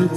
Probably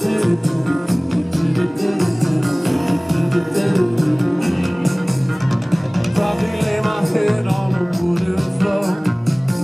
lay my head on a wooden floor.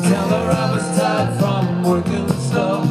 Tell the robbers tired from working the.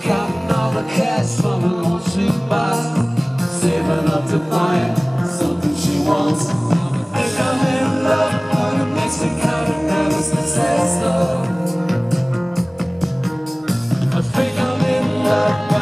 Counting all the cash from the. Saving up to buy something she wants. I think I'm in love, but it makes me kind of nervous. I think I'm in love,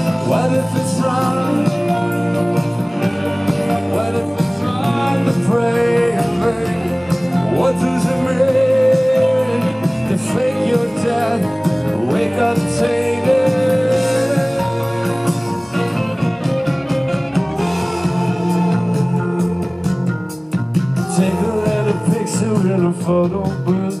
picture in a photo booth.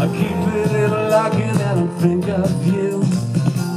I keep it in a locket and I think of you.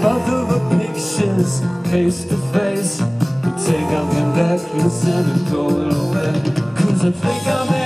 Both of the pictures face to face. We take out the necklace and we throw it away. Cause I think I'm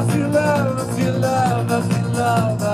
I feel love, I feel love, I feel love.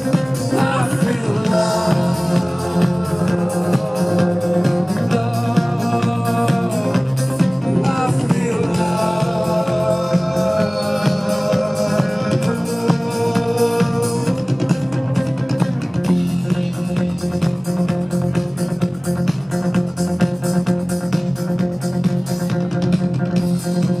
Thank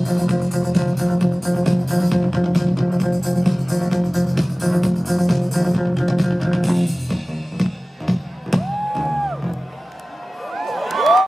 you.